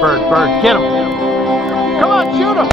bird, bird. Get him. Come on, shoot him.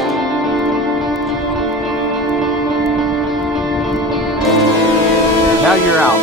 Now you're out.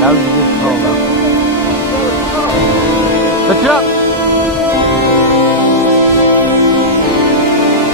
That was a good call, though. It up.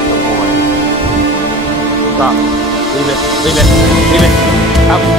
Good boy. Stop. Leave it. Leave it. Leave it. Out.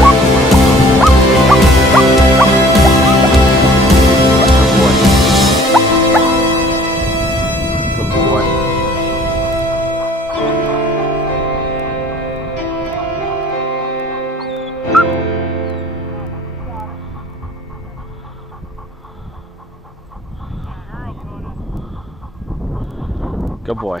Good boy.